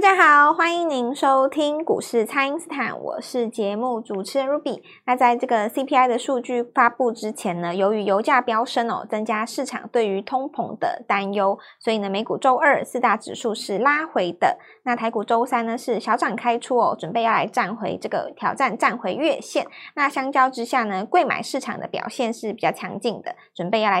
大家好，欢迎您收听股市蔡因斯坦，我是节目主持人 Ruby。那在这个 CPI 的数据发布之前呢，由于油价飙升哦，增加市场对于通膨的担忧，所以呢，美股周二四大指数是拉回的。那台股周三呢是小涨开出哦，准备要来站回这个挑战站回月线。那相较之下呢，贵买市场的表现是比较强劲的，准备要来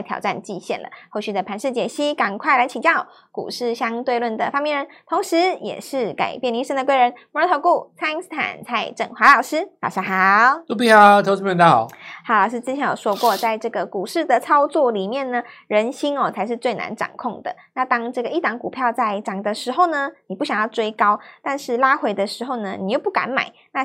挑战季线了。后续的盘势解析，赶快来请教股市相对论的发明人，同时也是改变你一生的贵人，摩尔投顾蔡英斯坦蔡振华老师，早上好，杜比好，投资朋友大家好。好，老师之前有说过，在这个股市的操作里面呢，人心哦才是最难掌控的。那当这个一档股票在涨的时候呢，你不想要追高，但是拉回的时候呢，你又不敢买。那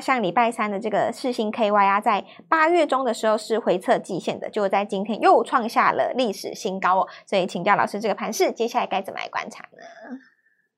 像礼拜三的这个世星 KY 啊，在八月中的时候是回测季线的，就在今天又创下了历史新高哦。所以请教老师，这个盘势接下来该怎么来观察呢？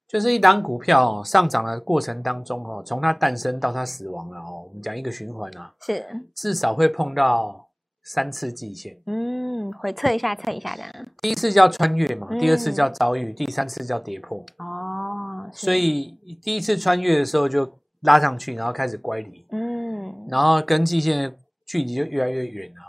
就是一档股票哦上涨的过程当中，哦，从它诞生到它死亡了哦，我们讲一个循环啊，是至少会碰到三次季线，嗯，回测一下，测一下这样。第一次叫穿越嘛，第二次叫遭遇，第三次叫跌破。哦，所以第一次穿越的时候就拉上去，然后开始乖离，嗯，然后跟季线的距离就越来越远了，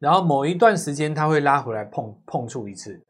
然后某一段时间它会拉回来碰碰触一次，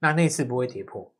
那那次不会跌破。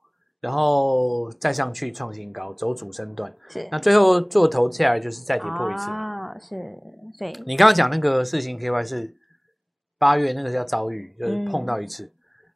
然后再上去创新高，走主升段。是，那最后做头下来就是再跌破一次啊。是，所以你刚刚讲那个四星 KY 是八月那个叫遭遇，就是碰到一次。嗯、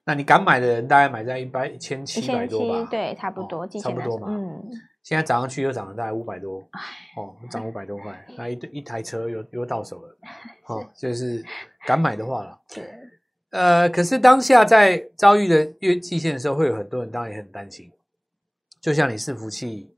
那你敢买的人大概买在一百一千七百多吧？对，差不多，哦、差不多嘛。嗯，现在涨上去又涨了大概五百多。哦，涨五百多块，那一一台车又又到手了。哦，就是敢买的话了。对。呃，可是当下在遭遇的月季线的时候，会有很多人当然也很担心。就像你伺服器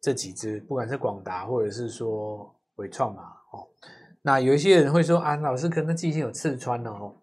这几只，不管是广达或者是说纬创嘛，哦，那有一些人会说啊，老师可能季线有刺穿了哦。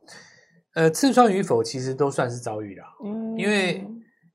呃，刺穿与否其实都算是遭遇了，嗯，因为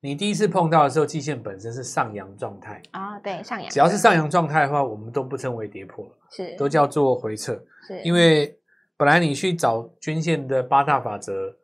你第一次碰到的时候，季线本身是上扬状态啊，对，上扬，只要是上扬状态的话，我们都不称为跌破了，是，都叫做回撤，是因为。本来你去找均线的八大法则，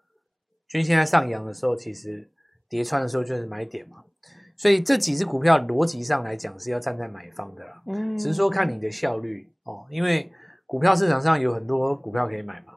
均线在上扬的时候，其实叠穿的时候就是买点嘛。所以这几只股票逻辑上来讲是要站在买方的啦。嗯，只是说看你的效率哦，因为股票市场上有很多股票可以买嘛。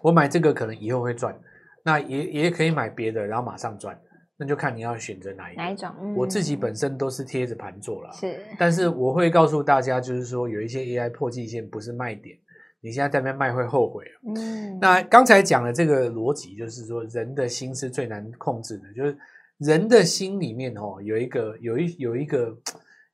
我买这个可能以后会赚，那也也可以买别的，然后马上赚，那就看你要选择哪一个。哪一种？嗯，我自己本身都是贴着盘做了，是。但是我会告诉大家，就是说有一些 AI 破季线不是卖点。你现在在那边卖会后悔啊。嗯，那刚才讲的这个逻辑，就是说人的心是最难控制的，就是人的心里面哦，有一个有一有一个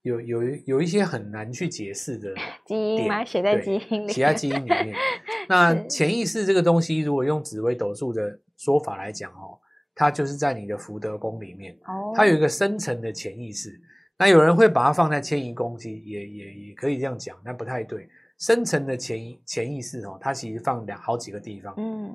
有有有一些很难去解释的 基因吗？写在基因里，写在基因里面。那潜意识这个东西，如果用紫微斗数的说法来讲哦，它就是在你的福德宫里面，它有一个深层的潜意识。那有人会把它放在迁移宫，其实也也也可以这样讲，但不太对。深层的潜意潜意识哦，它其实放两好几个地方。嗯，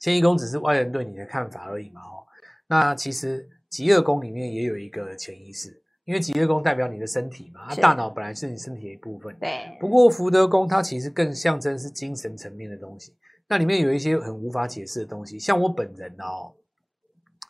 迁移宫只是外人对你的看法而已嘛。哦，那其实疾厄宫里面也有一个潜意识，因为极乐宫代表你的身体嘛，大脑本来是你身体的一部分。对。不过福德宫它其实更象征是精神层面的东西，那里面有一些很无法解释的东西。像我本人哦，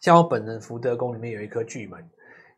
像我本人福德宫里面有一颗巨门。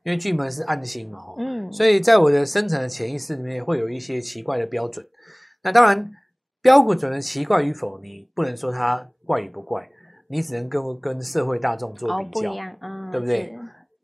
因为巨门是暗星嘛，嗯，所以在我的深层的潜意识里面会有一些奇怪的标准。那当然，标准的奇怪与否，你不能说它怪与不怪，你只能跟跟社会大众做比较，哦、不一样，嗯，对不对？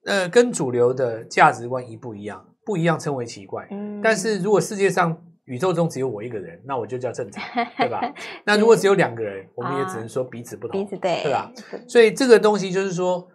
呃，跟主流的价值观一不一样，不一样称为奇怪。嗯，但是如果世界上宇宙中只有我一个人，那我就叫正常，对吧？那如果只有两个人，我们也只能说彼此不同，彼此对，对吧？所以这个东西就是说。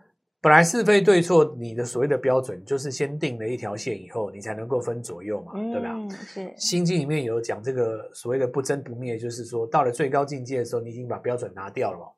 本来是非对错，你的所谓的标准就是先定了一条线以后，你才能够分左右嘛，嗯、对吧？是《心经》里面有讲这个所谓的不争不灭，就是说到了最高境界的时候，你已经把标准拿掉了。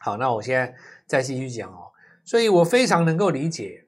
好，那我现在再继续讲哦。所以我非常能够理解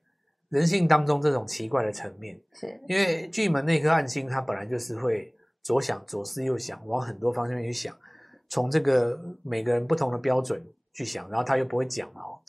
人性当中这种奇怪的层面，是因为巨门那颗暗星，它本来就是会左想左思右想，往很多方向去想，从这个每个人不同的标准去想，然后他又不会讲哦。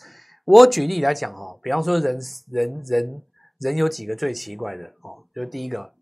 我举例来讲哦，比方说人人人人有几个最奇怪的哦，就是第一个，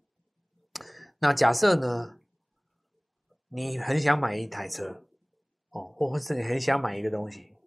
那假设呢，你很想买一台车哦，或或是你很想买一个东西，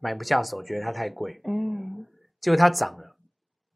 买不下手，觉得它太贵，嗯，结果它涨了，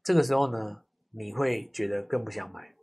这个时候呢，你会觉得更不想买。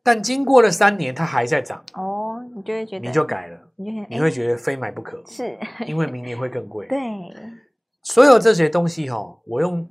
但经过了三年，它还在涨哦，你就会觉得你就改了，你你会觉得非买不可，是因为明年会更贵。对，所有这些东西哈，我用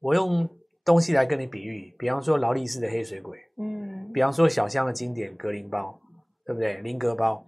我用东西来跟你比喻，比方说劳力士的黑水鬼，嗯，比方说小香的经典格林包，对不对？林格包，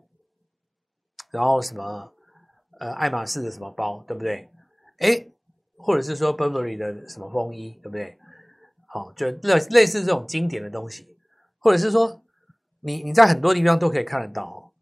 然后什么呃爱马仕的什么包，对不对？哎，或者是说 Burberry 的什么风衣，对不对？好，就类类似这种经典的东西。或者是说，你你在很多地方都可以看得到哦。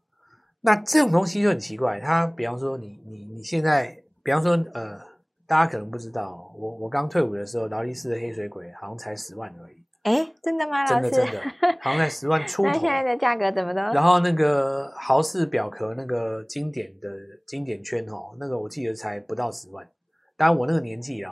那这种东西就很奇怪，它比方说你你你现在，比方说呃，大家可能不知道，我我刚退伍的时候，劳力士的黑水鬼好像才十万而已。哎，真的吗？真的真的，好像才十万出头。那现在的价格怎么都？然后那个豪士表壳那个经典的经典圈哦，那个我记得才不到十万。当然我那个年纪啊。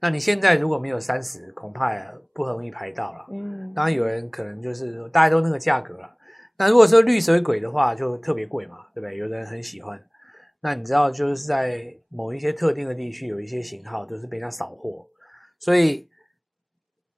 那你现在如果没有三十，恐怕不容易排到了。嗯，当然有人可能就是大家都那个价格了。那如果说绿水鬼的话，就特别贵嘛，对不对？有人很喜欢。那你知道，就是在某一些特定的地区，有一些型号都是被人家扫货。所以，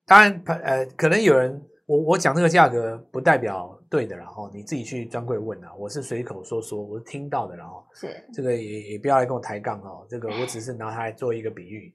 当然，呃，可能有人我我讲这个价格不代表对的，然后你自己去专柜问啊。我是随口说说，我是听到的，然后是这个也也不要来跟我抬杠哦。这个我只是拿它来做一个比喻。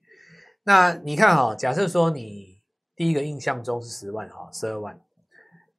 那你看哈，假设说你第一个印象中是十万哈，十二万，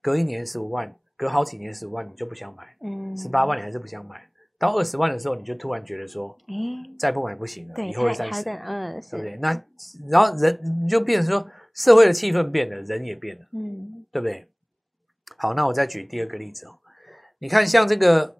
隔一年十五万，隔好几年十五万，你就不想买，嗯，十八万你还是不想买，到二十万的时候，你就突然觉得说，哎，再不买不行了，以后会三十，嗯，对不对？那然后人你就变成说，社会的气氛变了，人也变了，嗯，对不对？好，那我再举第二个例子哦，你看像这个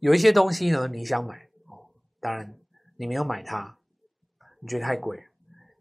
有一些东西呢，你想买哦，当然你没有买它，你觉得太贵。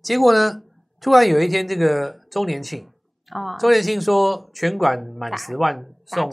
结果呢？突然有一天，这个周年庆哦，周年庆说全馆满十万送，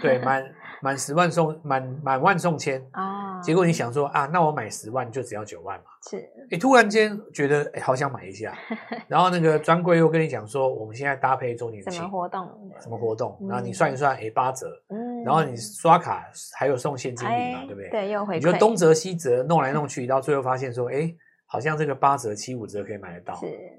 对，满满十万送满满万送千啊。哦、结果你想说啊，那我买十万就只要九万嘛。是，你，突然间觉得哎，好想买一下。然后那个专柜又跟你讲说，我们现在搭配周年庆什么活动？什么活动？然后你算一算，哎，八折。嗯。然后你刷卡还有送现金礼嘛，对不对？对，又回馈。你就东折西折，弄来弄去，到最后发现说，哎。好像这个八折、七五折可以买得到，是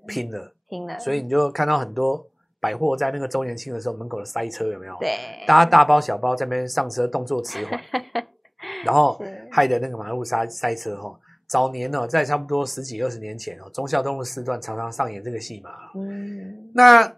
拼了，拼了，所以你就看到很多百货在那个周年庆的时候门口的塞车有没有？对，大家大包小包在那边上车，动作迟缓，然后害得那个马路塞塞车哈。早年呢，在差不多十几二十年前哦，忠孝东路四段常常上演这个戏码。嗯，那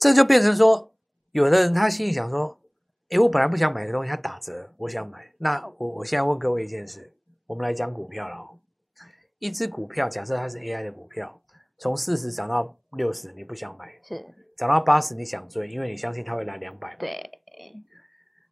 这就变成说，有的人他心里想说，哎，我本来不想买的东西，它打折，我想买。那我我现在问各位一件事，我们来讲股票了哦。一只股票，假设它是 AI 的股票，从四十涨到六十，你不想买；是涨到八十，你想追，因为你相信它会来两百。对。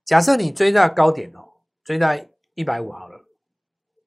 假设你追在高点哦，追在一百五好了，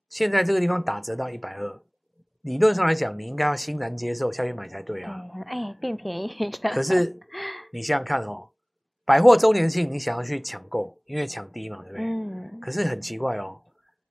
现在这个地方打折到一百二，理论上来讲，你应该要欣然接受下去买才对啊。哎，变便宜了。可是你想想看哦，百货周年庆，你想要去抢购，因为抢低嘛，对不对？嗯。可是很奇怪哦，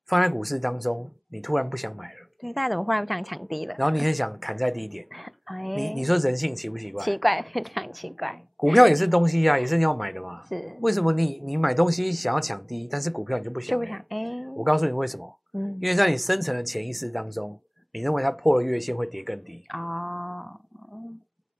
放在股市当中，你突然不想买了。对，大家怎么忽然不想抢低了？然后你很想砍在低点，哎、你你说人性奇不奇怪？奇怪，非常奇怪。股票也是东西呀、啊，也是你要买的嘛。是。为什么你你买东西想要抢低，但是股票你就不想？就不想。哎。我告诉你为什么？嗯。因为在你深层的潜意识当中，你认为它破了月线会跌更低。哦。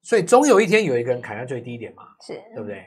所以终有一天有一个人砍在最低点嘛？是。对不对？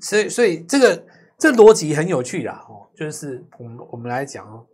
所以所以这个这逻辑很有趣啦。哦，就是我们我们来讲哦。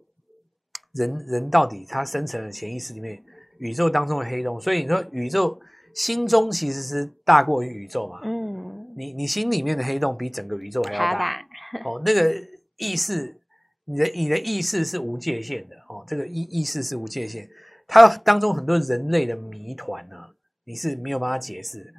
人人到底他深层的潜意识里面，宇宙当中的黑洞，所以你说宇宙心中其实是大过于宇宙嘛？嗯，你你心里面的黑洞比整个宇宙还要大。哦，那个意识，你的你的意识是无界限的哦，这个意意识是无界限，它当中很多人类的谜团呢、啊，你是没有办法解释。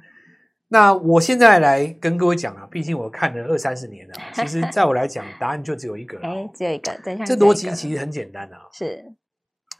那我现在来跟各位讲啊，毕竟我看了二三十年了，其实在我来讲，答案就只有一个。哎，只有一个真相。这逻辑其实很简单啊。是。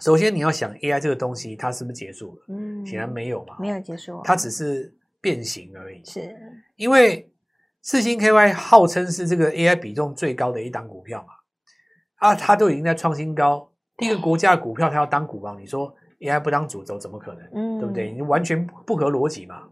首先你要想 AI 这个东西，它是不是结束了？嗯，显然没有嘛。没有结束。它只是变形而已。是。因为四星 KY 号称是这个 AI 比重最高的一档股票嘛，啊，它都已经在创新高，一个国家的股票它要当股王，你说 AI 不当主轴怎么可能？嗯，对不对？你完全不合逻辑嘛。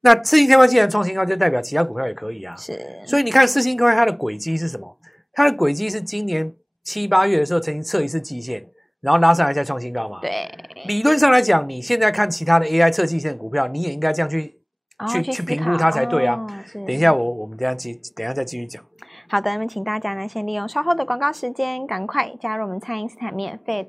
那四星天外既然创新高，就代表其他股票也可以啊。是，所以你看四星科它的轨迹是什么？它的轨迹是今年七八月的时候曾经测一次季线，然然后拉上来再创新高嘛。对，理论上来讲，你现在看其他的 AI 测季线股票，你也应该这样去、哦、去去评估它才对啊。哦、等一下我，我我们等一下继等一下再继续讲。好的，那么请大家呢，先利用稍后的广告时间，赶快加入我们蔡英斯坦免费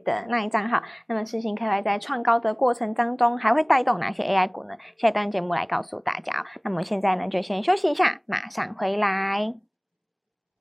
的那一账号。那么事情 KY 在创高的过程当中，还会带动哪些 AI 股呢？下一段节目来告诉大家。那么现在呢，就先休息一下，马上回来。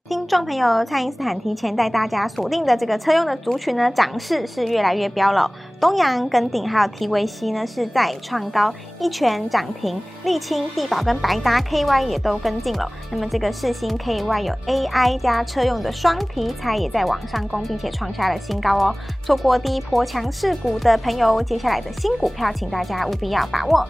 听众朋友，蔡因斯坦提前带大家锁定的这个车用的族群呢，涨势是越来越飙了。东阳、跟鼎还有 TVC 呢，是在创高，一拳涨停，丽清、地宝跟百达 KY 也都跟进了。那么这个世星 KY 有 AI 加车用的双题材也在往上攻，并且创下了新高哦。错过第一波强势股的朋友，接下来的新股票，请大家务必要把握。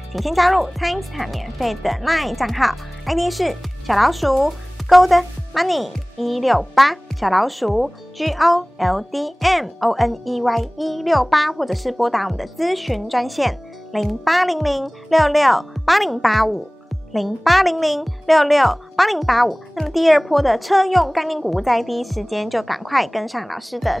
请先加入蔡因斯坦免费的 LINE 账号，ID 是小老鼠。Gold Money 一六八小老鼠 G O L D M O N E Y 一六八，或者是拨打我们的咨询专线零八零零六六八零八五零八零零六六八零八五。那么第二波的车用概念股，在第一时间就赶快跟上老师的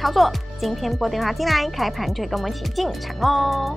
操作。今天拨电话进来，开盘就跟我们一起进场哦。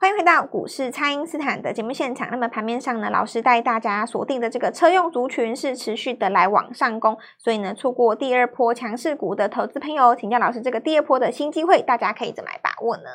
欢迎回到股市，蔡因斯坦的节目现场。那么盘面上呢，老师带大家锁定的这个车用族群是持续的来往上攻，所以呢，错过第二波强势股的投资朋友，请教老师，这个第二波的新机会，大家可以怎么来把握呢？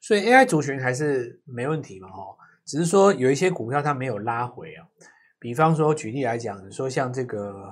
所以 AI 族群还是没问题嘛，哈，只是说有一些股票它没有拉回啊。比方说举例来讲，你说像这个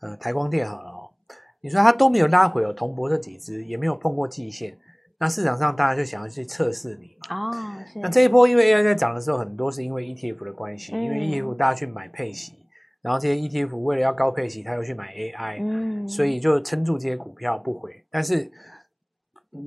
呃台光电好了哦，你说它都没有拉回哦，铜箔这几只也没有碰过季线。那市场上大家就想要去测试你嘛？哦，那这一波因为 AI 在涨的时候，很多是因为 ETF 的关系，嗯、因为 ETF 大家去买配息，然后这些 ETF 为了要高配息，他又去买 AI，嗯，所以就撑住这些股票不回。但是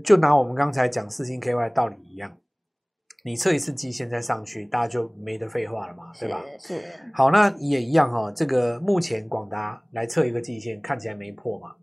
就拿我们刚才讲四星 KY 的道理一样，你测一次基线再上去，大家就没得废话了嘛，对吧？是。好，那也一样哈、哦，这个目前广达来测一个季线，看起来没破嘛。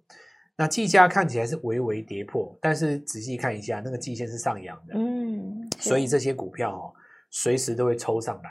那技嘉看起来是微微跌破，但是仔细看一下，那个季线是上扬的，嗯，所以这些股票哦，随时都会抽上来。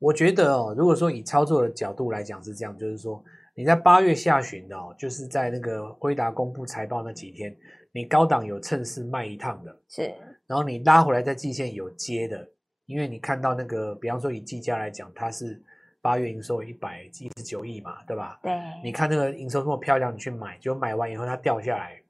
我觉得哦，如果说以操作的角度来讲是这样，就是说你在八月下旬的哦，就是在那个辉达公布财报那几天，你高档有趁势卖一趟的，是，然后你拉回来在季线有接的，因为你看到那个，比方说以技嘉来讲，它是。八月营收一百一十九亿嘛，对吧？对，你看这个营收这么漂亮，你去买，就买完以后它掉下来，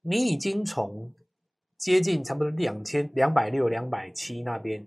你已经从接近差不多两千两百六、两百七那边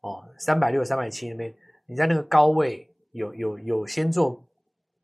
哦，三百六、三百七那边，你在那个高位有有有先做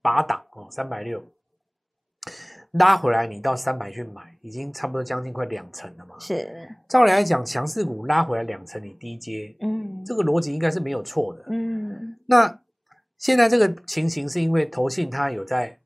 拔档哦，三百六拉回来，你到三百去买，已经差不多将近快两成了嘛。是，照理来讲，强势股拉回来两成，你低接，嗯，这个逻辑应该是没有错的，嗯，那。现在这个情形是因为投信它有在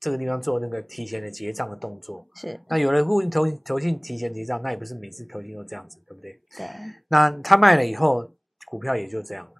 这个地方做那个提前的结账的动作，是。那有人问投投信提前结账，那也不是每次投信都这样子，对不对？对。那他卖了以后，股票也就这样了。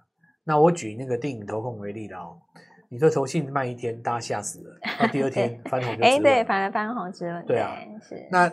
那我举那个电影投控为例的哦，你说投信卖一天，大家吓死了，那第二天翻红就 哎，对，反而翻红之了。对啊，是。那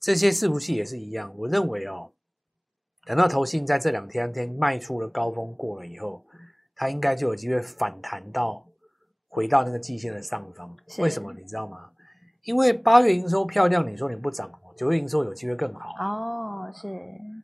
这些伺服器也是一样，我认为哦，等到投信在这两天天卖出了高峰过了以后。它应该就有机会反弹到回到那个季线的上方，为什么你知道吗？因为八月营收漂亮，你说你不涨，九月营收有机会更好哦。是，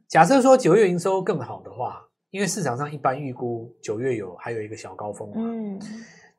假设说九月营收更好的话，因为市场上一般预估九月有还有一个小高峰嘛，嗯，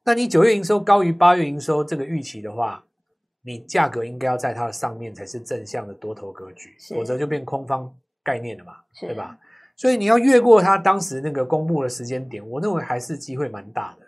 那你九月营收高于八月营收这个预期的话，你价格应该要在它的上面才是正向的多头格局，否则就变空方概念了嘛，对吧？所以你要越过它当时那个公布的时间点，我认为还是机会蛮大的。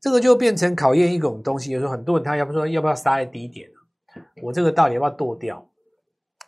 这个就变成考验一种东西，有时候很多人他要不说要不要杀在低点，我这个到底要不要剁掉？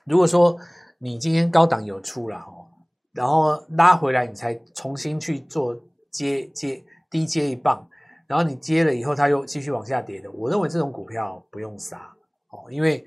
如果说你今天高档有出了哦，然后拉回来你才重新去做接接低接一棒，然后你接了以后它又继续往下跌的，我认为这种股票不用杀哦，因为。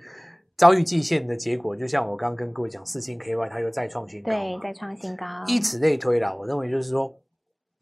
遭遇季线的结果，就像我刚刚跟各位讲，四星 KY 它又再创新高，对，再创新高，以此类推啦。我认为就是说，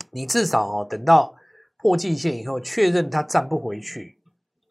你至少哦，等到破季线以后，确认它站不回去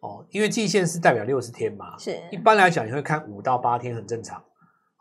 哦，因为季线是代表六十天嘛，是。一般来讲，你会看五到八天，很正常。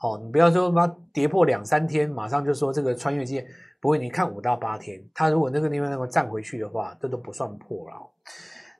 哦，你不要说它跌破两三天，马上就说这个穿越季线不会。你看五到八天，它如果那个地方能够站回去的话，这都不算破了。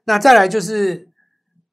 那再来就是。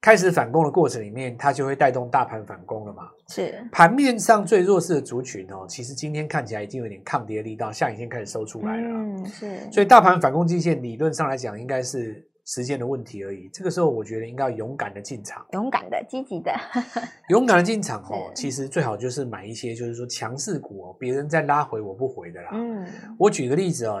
开始反攻的过程里面，它就会带动大盘反攻了嘛？是。盘面上最弱势的族群哦，其实今天看起来已经有点抗跌的力道，下影线开始收出来了。嗯，是。所以大盘反攻基线理论上来讲，应该是时间的问题而已。这个时候，我觉得应该要勇敢的进场，勇敢的、积极的，勇敢的进场哦。其实最好就是买一些，就是说强势股哦，别人在拉回我不回的啦。嗯。我举个例子哦，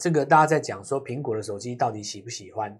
这个大家在讲说苹果的手机到底喜不喜欢？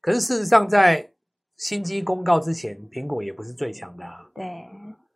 可是事实上在新机公告之前，苹果也不是最强的啊。对，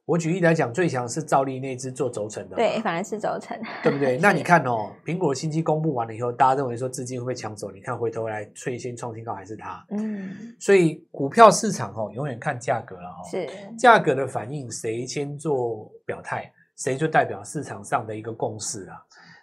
我举例来讲，最强是兆利那支做轴承的。对，反而是轴承，对不对？那你看哦，苹果新机公布完了以后，大家认为说资金会不会抢走？你看回头来，最先创新高还是它。嗯，所以股票市场哦，永远看价格了哦。是价格的反应，谁先做表态，谁就代表市场上的一个共识啊。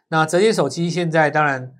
那折叠手机现在当然，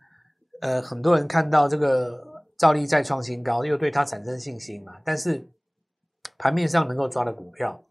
呃，很多人看到这个。兆利再创新高，又对它产生信心嘛？但是盘面上能够抓的股票，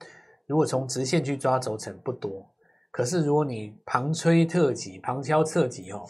如果从直线去抓轴承不多。可是如果你旁吹特挤、旁敲侧击哦，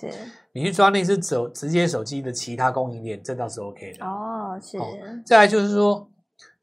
你去抓那只手直接手机的其他供应链，这倒是 OK 的哦。是。再来就是说，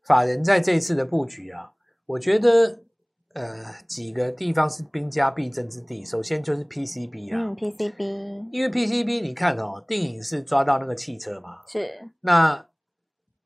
法人在这一次的布局啊，我觉得。呃，几个地方是兵家必争之地。首先就是 PCB 啦，嗯，PCB，因为 PCB 你看哦，电影是抓到那个汽车嘛，是。那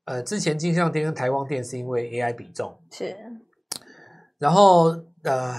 呃，之前金像电跟台光电是因为 AI 比重是，然后呃，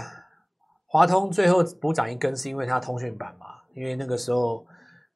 华通最后补涨一根是因为它通讯版嘛，因为那个时候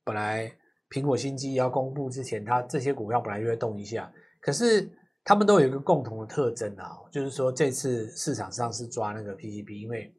本来苹果新机要公布之前，它这些股票本来就会动一下，可是。他们都有一个共同的特征啊，就是说这次市场上是抓那个 PCB，因为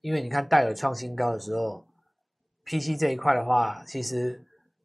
因为你看戴尔创新高的时候，PC 这一块的话，其实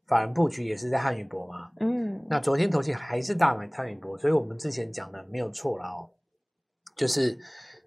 法人布局也是在汉语博嘛，嗯，那昨天投信还是大买汉语博，所以我们之前讲的没有错了哦，就是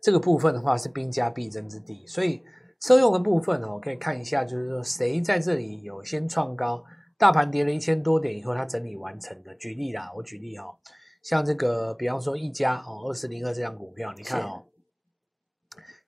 这个部分的话是兵家必争之地，所以车用的部分哦，可以看一下，就是说谁在这里有先创高，大盘跌了一千多点以后，它整理完成的，举例啦，我举例哈、哦。像这个，比方说一家哦，二四零二这张股票，你看哦，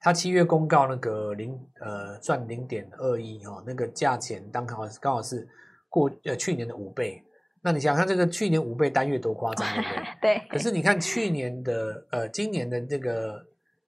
它七月公告那个零呃赚零点二一哦，那个价钱刚好刚好是过呃去年的五倍。那你想看这个去年五倍单月多夸张，对不对？对。可是你看去年的呃今年的这个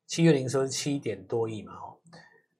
七月营收是七点多亿嘛，哦，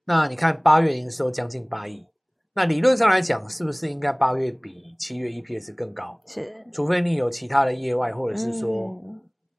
那你看八月营收将近八亿。那理论上来讲，是不是应该八月比七月 EPS 更高？是，除非你有其他的业外，或者是说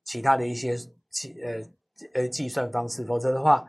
其他的一些计呃呃计算方式，否则的话，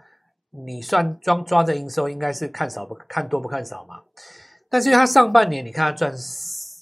你算抓抓着营收，应该是看少不看多不看少嘛。但是它上半年，你看它赚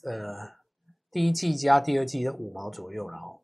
呃第一季加第二季的五毛左右了哦。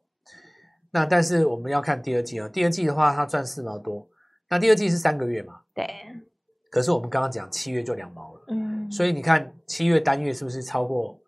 那但是我们要看第二季哦，第二季的话它赚四毛多，那第二季是三个月嘛？对。可是我们刚刚讲七月就两毛了，嗯，所以你看七月单月是不是超过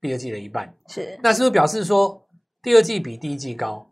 第二季的一半？是，那是不是表示说第二季比第一季高？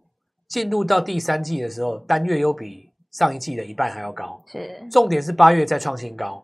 进入到第三季的时候，单月又比上一季的一半还要高？是，重点是八月再创新高，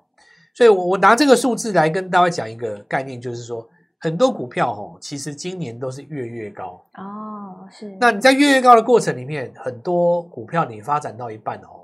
所以我我拿这个数字来跟大家讲一个概念，就是说很多股票吼，其实今年都是月月高哦，是。那你在月月高的过程里面，很多股票你发展到一半哦。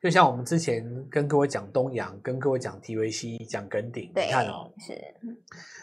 就像我们之前跟各位讲东阳，跟各位讲 TVC，讲耿鼎，你看哦，是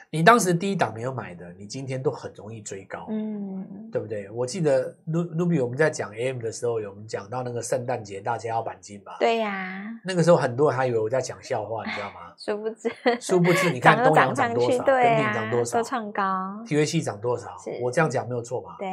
你当时第一档没有买的，你今天都很容易追高，嗯，对不对？我记得 Ruby 我们在讲 AM 的时候，有我们讲到那个圣诞节大家要板金吧？对呀，那个时候很多人还以为我在讲笑话，你知道吗？殊不知，殊不知，你 看东阳涨多少，耿鼎涨多少，都创高，TVC 涨多少？我这样讲没有错吧？对，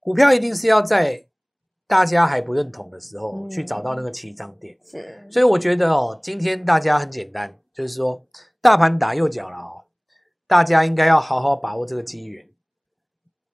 股票一定是要在。大家还不认同的时候，去找到那个起涨点。是，所以我觉得哦，今天大家很简单，就是说大盘打右脚了哦，大家应该要好好把握这个机缘，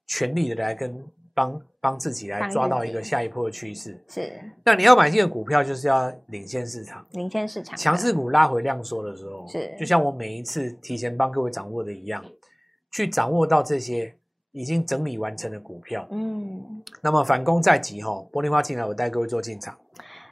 全力的来跟帮帮自己来抓到一个下一波的趋势。是，那你要买这个股票，就是要领先市场，领先市场，强势股拉回量缩的时候，是，就像我每一次提前帮各位掌握的一样，去掌握到这些。已经整理完成的股票，嗯，那么反攻在即哈，玻璃花进来，我带各位做进场。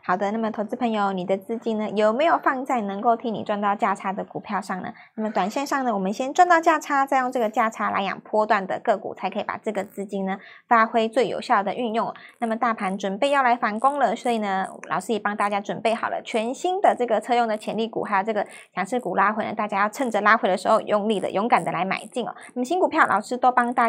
好的，那么投资朋友，你的资金呢，有没有放在能够替你赚到价差的股票上呢？那么短线上呢，我们先赚到价差，再用这个价差来养波段的个股，才可以把这个资金呢发挥最有效的运用。那么大盘准备要来反攻了，所以呢，老师也帮大家准备好了全新的这个车用的潜力股，还有这个强势股拉回呢，大家要趁着拉回的时候用力的、勇敢的来买进哦。那么新股票，老师都帮大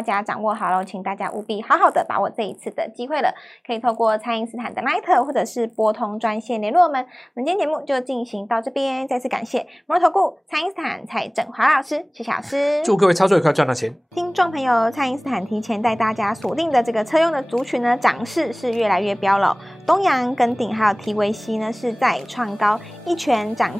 家掌握好了，请大家务必好好的把握这一次的机会了。可以透过蔡因斯坦的 Line 或者是拨通专线联络我们。我们今天节目就进行到这边，再次感谢摩尔投顾蔡因斯坦蔡振华老师，谢谢老师。祝各位操作愉快，赚到钱。听众朋友，蔡英斯坦提前带大家锁定的这个车用的族群呢，涨势是越来越飙了。东阳、跟鼎还有提维 c 呢，是在创高，一拳涨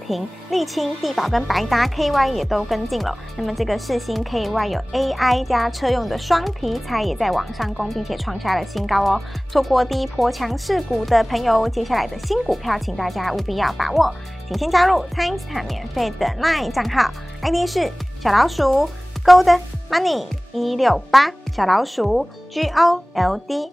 停，沥青、地保跟白达 KY 也都跟进了。那么这个四星 KY 有 AI 加车用的双题材也在往上攻，并且创下了新高哦。错过第一波强势股的朋友，接下来的新股票，请大家务必要把握，请先加入蔡因斯坦免费的 LINE 账号，ID 是小老鼠 Gold Money 一六八。小老鼠 G O L D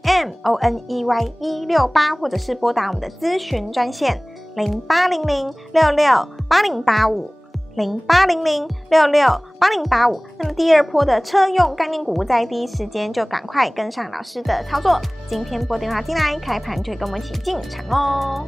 M O N E Y 一六八，或者是拨打我们的咨询专线零八零零六六八零八五零八零零六六八零八五。那么第二波的车用概念股，在第一时间就赶快跟上老师的操作。今天拨电话进来，开盘就跟我们一起进场哦。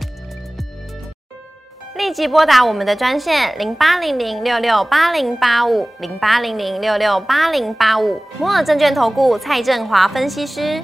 立即拨打我们的专线零八零零六六八零八五零八零零六六八零八五摩尔证券投顾蔡振华分析师。